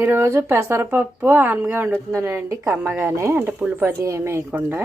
ఈరోజు పెసరపప్పు ఆనగా వండుతున్నానండి కమ్మగానే అంటే పులుపు అది ఏమీ వేయకుండా.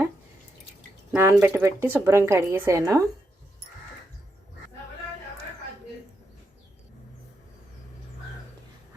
నానబెట్టి పెట్టి శుభ్రం కడిగేసాను.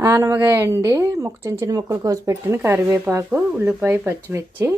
ఆనవగా అండి ముక్క చిన్న చిన్న ముక్కలు కోసి పెట్టిన కరివేపాకు ఉల్లిపాయ పచ్చిమిర్చి.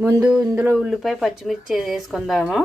ముందు ఇందులో ఉల్లిపాయ పచ్చిమిర్చి వేసుకుందాము.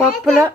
పప్పులో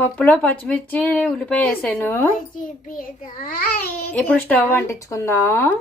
పప్పులో పచ్చిమిర్చి ఉల్లిపాయ వేసాను. ఇప్పుడు స్టవ్ అంటించుకుందాం.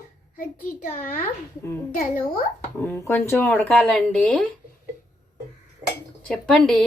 కొంచెం ఉడకాలండి. చెప్పండి.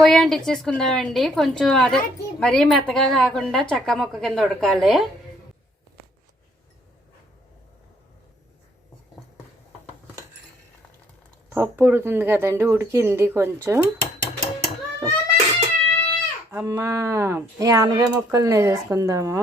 పొయ్యి అంటించేసుకుందామండి. కొంచెం అదే మరీ మెత్తగా కాకుండా చక్క మొక్క కింద ఉడకాలి. పప్పు ఉడుకుతుంది కదండి ఉడికింది కొంచెం. అమ్మా ఈ ఆనగ ముక్కలు వేసుకుందాము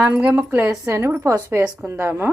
ఆనగ ముక్కలు వేసాను ఇప్పుడు పసుపు వేసుకుందాము.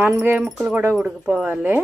ఆనగాయ ముక్కలు కూడా ఉడికిపోవాలి.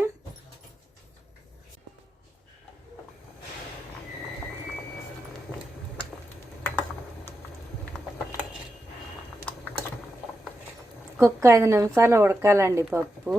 ఇంకొక ఐదు నిమిషాలు ఉడకాలండి పప్పు.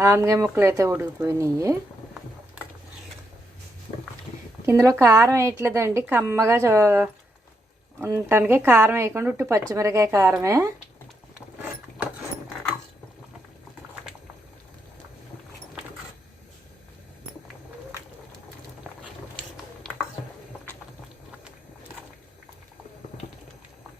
ఆనగాయ ముక్కలు అయితే ఉడికిపోయినాయి. ఇందులో కారం వేయట్లేదండి. కమ్మగా ఉండటానికి కారం వేయకుండా ఉట్టి పచ్చిమిరకాయ కారమే.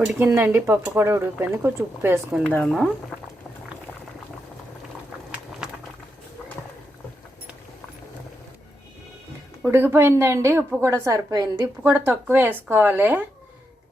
ఉడికిందండి పప్పు కూడా ఉడికిపోయింది. కొంచెం ఉప్పు వేసుకుందాము. ఉడికిపోయిందండి ఉప్పు కూడా సరిపోయింది. ఉప్పు కూడా తక్కువ వేసుకోవాలి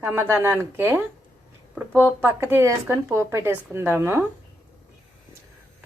కమ్మదనానికి. ఇప్పుడు పోపు పక్క తీసేసుకొని పోపు పెట్టేసుకుందాము.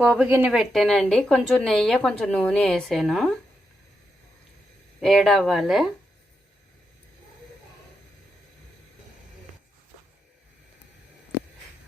పోపు గిన్నె పెట్టానండి. కొంచెం నెయ్యి కొంచెం నూనె వేసాను. వేడవ్వాలి.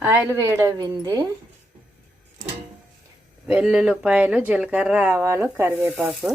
ఆయిల్ వేడవింది వెల్లుల్లిపాయలు జీలకర్ర ఆవాలు కరివేపాకు.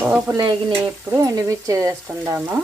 పోపు లేగిన ఇప్పుడు ఎండుమిర్చి వేసుకుందాము.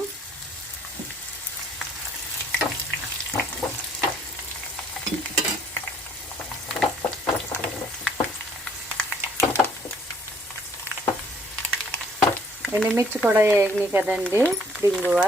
ఎండుమిర్చి కూడా వేగినాయి కదండి డింగువ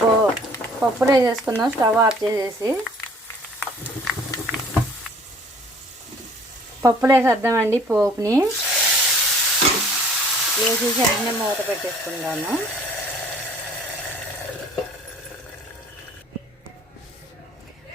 పో పప్పులు వేసేసుకుందాం స్టవ్ ఆఫ్ చేసేసి. పప్పులు వేసేద్దామండి పోపుని. వేసేసి వెంటనే మూత పెట్టేసుకుందాము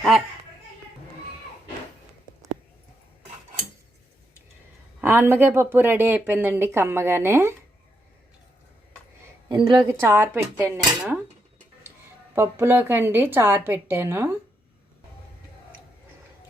ఆన్మకాయ ఆనమకాయ పప్పు రెడీ అయిపోయిందండి కమ్మగానే. ఇందులోకి చారు పెట్టాను నేను. పప్పులోకండి చారు పెట్టాను.